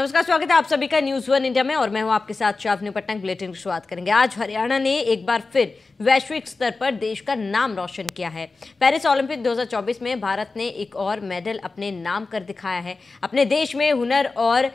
नमस्कार, स्वागत है आप सभी का न्यूज़ वन इंडिया में, और मैं हूँ आपके साथ शावनी पटना बुलेटिन की शुरुआत करेंगे। आज हरियाणा ने एक बार फिर वैश्विक स्तर पर देश का नाम रोशन किया है। पेरिस ओलंपिक 2024 में भारत ने एक और मेडल अपने नाम कर दिखाया है। अपने देश में हुनर और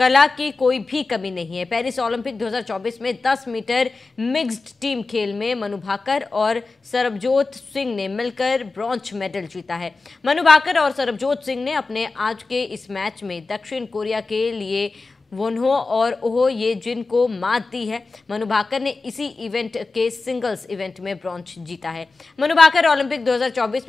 कला की कोई भी कमी नहीं है। पेरिस ओलंपिक 2024 में 10 मीटर मिक्स्ड टीम खेल में मनु भाकर और सरबजोत सिंह ने मिलकर ब्रॉन्ज मेडल जीता है। मनु भाकर और सरबजोत सिंह ने अपने आज के इस मैच में दक्षिण कोरिया के लिए वोन्हो और ओहो ये जिन को मात दी है, मनु भाकर ने इसी इवेंट के सिंगल्स इवेंट में ब्रॉन्ज जीता है। मनु भाकर ओलंपिक 2024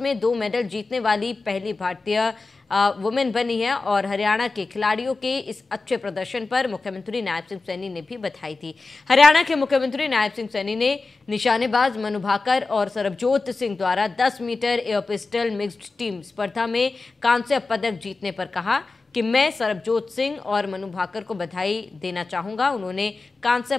में दो मेडल जीतने वाली पहली भारतीय वुमेन बनी है और हरियाणा के खिलाड़ियों के इस अच्छे प्रदर्शन पर मुख्यमंत्री नायब सिंह सैनी ने भी बधाई थी हरियाणा के मुख्यमंत्री नायब सिंह सैनी ने निशानेबाज मनु भाकर और सरबजोत सिंह द्वारा 10 metre air pistol mixed team स्पर्धा में कांस्य पदक जीतने पर कहा। कि मैं सरबजोत सिंह और मनु भाकर को बधाई देना चाहूँगा। उन्होंने कांस्य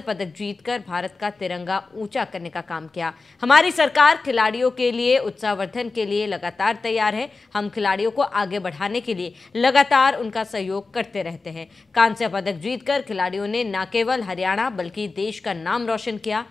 पदक जीतकर भारत का तिरंगा ऊँचा करने का काम किया। हमारी सरकार खिलाड़ियों के लिए, उत्साहवर्धन के लिए लगातार तैयार है। हम खिलाड़ियों को आगे बढ़ाने के लिए लगातार उनका सहयोग करते रहते हैं। कांस्य पदक जीतकर खिलाड़ियों ने न केवल हरियाणा, बल्कि देश का नाम रोशन किया।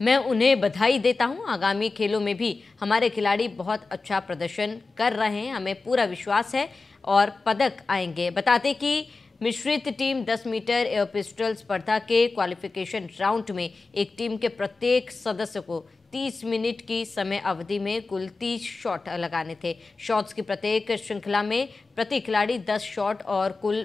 मैं उन्हें बधाई देता हूँ। आगामी खेलों में भी हमारे खिलाड़ी बहुत अच्छा प्रदर्शन कर रहे हैं। हमें पूरा विश्वास है। और पदक आएँगे। बताते कि मिश्रित टीम 10 मीटर एयर पिस्टल स्पर्धा के क्वालिफिकेशन राउंड में एक टीम के प्रत्येक सदस्य को 30 मिनट की समय अवधि में कुल 30 शॉट लगाने थे। शॉट्स की प्रत्येक श्रृंखला में प्रति खिलाड़ी 10 शॉट और कुल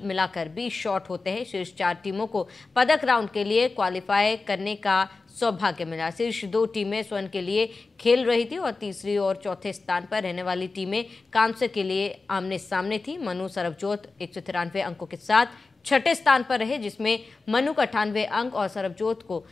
मिलाकर 20 शॉट होते हैं। शीर्ष चार टीमों को पदक राउंड के लिए क्वालिफाई करने का सौभाग्य मिला। शीर्ष दो टीमें स्वर्ण के लिए खेल रही थी और तीसरी और चौथे स्थान पर रहने वाली टीमें कांस्य के लिए आमने सामने थी। मनु सरबजोत एक अंकों के साथ छठे स्थान पर रहे, जिसमें मनु का अठानवे अंक और सरबजोत को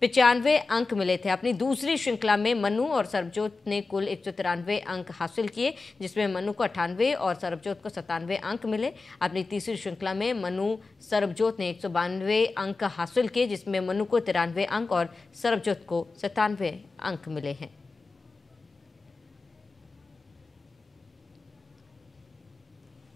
पिचानवे अंक मिले थे। अपनी दूसरी श्रृंखला में मनु और सरबजोत ने कुल एक सौ तिरानवे अंक हासिल किए, जिसमें मनु को अठानवे और सरबजोत को सतानवे अंक मिले। अपनी तीसरी श्रृंखला में मनु सरबजोत ने एक सौ बानवे अंक हासिल किए, जिसमें मनु को तिरानवे अंक और सरबजोत को सतानवे अंक मिले हैं।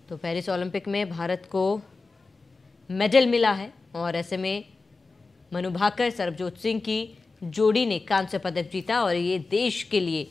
तो पेरिस ओलंपिक में भारत को मेडल मिला है और ऐसे में मनु भाकर, सरबजोत सिंह की जोड़ी ने कांस्य पदक जीता और ये देश के लिए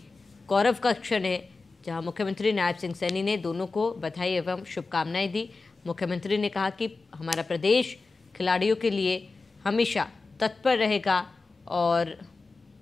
गौरव का क्षण है, जहाँ मुख्यमंत्री नायब सिंह सैनी ने दोनों को बधाई एवं शुभकामनाएँ दी। मुख्यमंत्री ने कहा कि हमारा प्रदेश खिलाड़ियों के लिए हमेशा तत्पर रहेगा और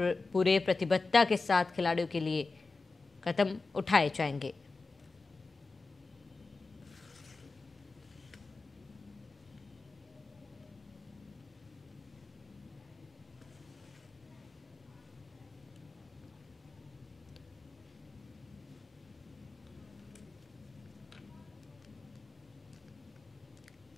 पूरे प्रतिबद्धता के साथ खिलाड़ियों के लिए कदम उठाए जाएँगे।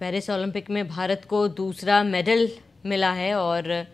पेरिस ओलंपिक में भारत को दूसरा मेडल मिला है और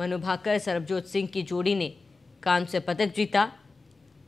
मनु भाकर, सरबजोत सिंह की जोड़ी ने कांस्य पदक जीता।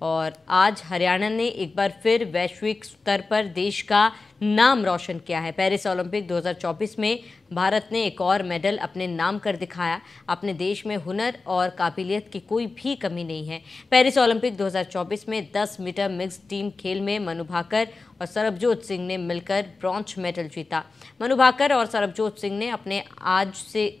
और आज हरियाणा ने एक बार फिर वैश्विक स्तर पर देश का नाम रोशन किया है। पेरिस ओलंपिक 2024 में भारत ने एक और मेडल अपने नाम कर दिखाया। अपने देश में हुनर और काबिलियत की कोई भी कमी नहीं है। पेरिस ओलंपिक 2024 में 10 मीटर मिक्स टीम खेल में मनु भाकर और सरबजोत सिंह ने मिलकर ब्रॉन्ज मेडल जीता। मनु भाकर और सरबजोत सिंह ने अपने आज से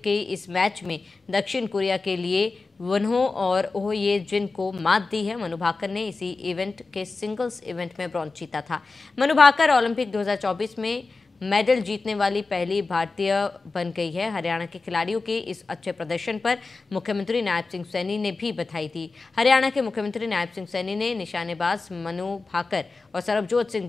के इस मैच में दक्षिण कोरिया के लिए वनहो और ओह ये जिन को मात दी है, मनु भाकर ने इसी इवेंट के सिंगल्स इवेंट में ब्रॉन्ज जीता था। मनु भाकर ओलंपिक 2024 में मेडल जीतने वाली पहली भारतीय बन गई है। हरियाणा के खिलाड़ियों के इस अच्छे प्रदर्शन पर मुख्यमंत्री नायब सिंह सैनी ने भी बधाई दी। हरियाणा के मुख्यमंत्री नायब सिंह सैनी ने निशानेबाज मनु भाकर और सरबजोत सिंह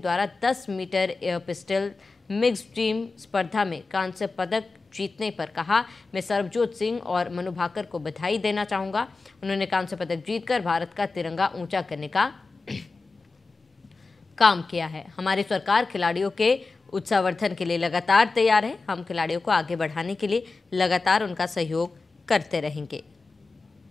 द्वारा 10 metre air pistol mix team स्पर्धा में कांस्य पदक जीतने पर कहा, मैं सरबजोत सिंह और मनु भाकर को बधाई देना चाहूँगा। उन्होंने कांस्य पदक जीतकर भारत का तिरंगा ऊँचा करने का काम किया है। हमारी सरकार खिलाड़ियों के उत्साहवर्धन के लिए लगातार तैयार है। हम खिलाड़ियों को आगे बढ़ाने के लिए लगातार उनका सहयोग करते रहेंगे।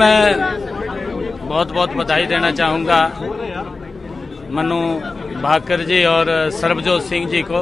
मैं बहुत बहुत बधाई देना चाहूँगा मनु भाकर जी और सरबजोत सिंह जी को,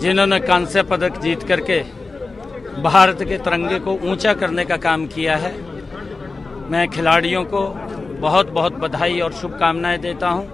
जिन्होंने कांस्य पदक जीत करके भारत के तिरंगे को ऊँचा करने का काम किया है। मैं खिलाड़ियों को बहुत बहुत बधाई और शुभकामनाएँ देता हूँ।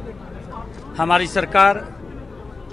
हमारी सरकार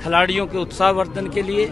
खिलाड़ियों के उत्साहवर्धन के लिए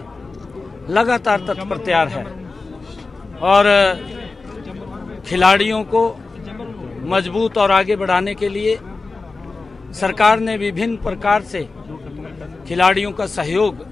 लगातार तत्पर तैयार है और खिलाड़ियों को मज़बूत और आगे बढ़ाने के लिए सरकार ने विभिन्न प्रकार से खिलाड़ियों का सहयोग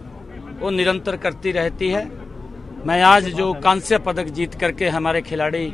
वो निरंतर करती रहती है। मैं आज जो कांस्य पदक जीत करके हमारे खिलाड़ी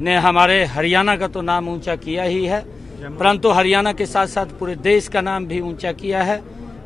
ने हमारे हरियाणा का तो नाम ऊँचा किया ही है, परंतु हरियाणा के साथ साथ पूरे देश का नाम भी ऊँचा किया है।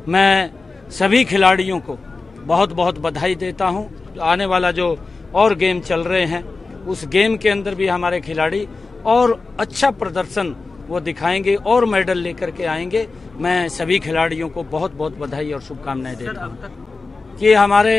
मैं सभी खिलाड़ियों को बहुत बहुत बधाई देता हूँ। आने वाला जो और गेम चल रहे हैं उस गेम के अंदर भी हमारे खिलाड़ी और अच्छा प्रदर्शन वो दिखाएँगे और मेडल लेकर के आएँगे। मैं सभी खिलाड़ियों को बहुत बहुत बधाई और शुभकामनाएँ देता हूँ। कि हमारे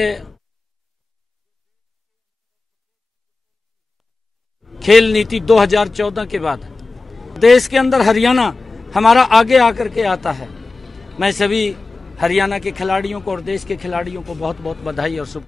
खेल नीति 2014 के बाद देश के अंदर हरियाणा हमारा आगे आकर के आता है। मैं सभी हरियाणा के खिलाड़ियों को और देश के खिलाड़ियों को बहुत बहुत बधाई और शुभ